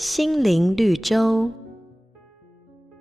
心灵绿洲。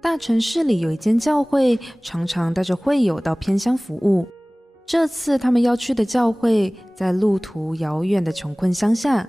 大城市里有一间教会，常常带着会友到偏乡服务。这次他们要去的教会在路途遥远的穷困乡下。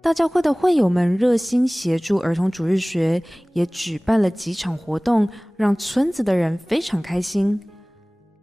大教会的会友们热心协助儿童主日学，也举办了几场活动，让村子的人非常开心。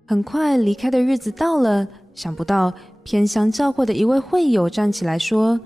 很快离开的日子到了，想不到偏乡教会的一位会友站起来说：“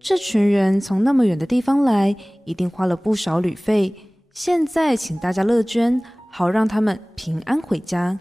这群人从那么远的地方来，一定花了不少旅费。”现在，请大家乐捐，好让他们平安回家。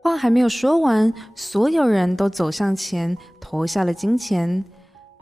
话还没有说完，所有人都走向前，投下了金钱。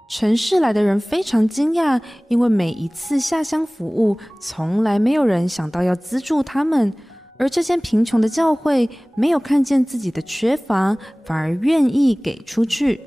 城市来的人非常惊讶，因为每一次下乡服务，从来没有人想到要资助他们。而这间贫穷的教会，没有看见自己的缺乏，反而愿意给出去。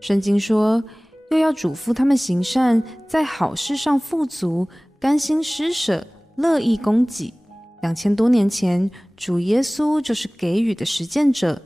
圣经说，又要嘱咐他们行善，在好事上富足，甘心施舍。乐意供给。两千多年前，主耶稣就是给予的实践者。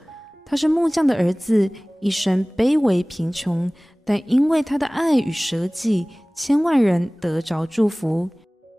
他是木匠的儿子，一生卑微贫穷，但因为他的爱与舍己，千万人得着祝福。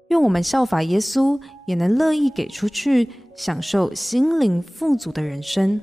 愿我们效法耶稣，也能乐意给出去，享受心灵富足的人生。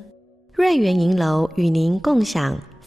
瑞园银楼与您共享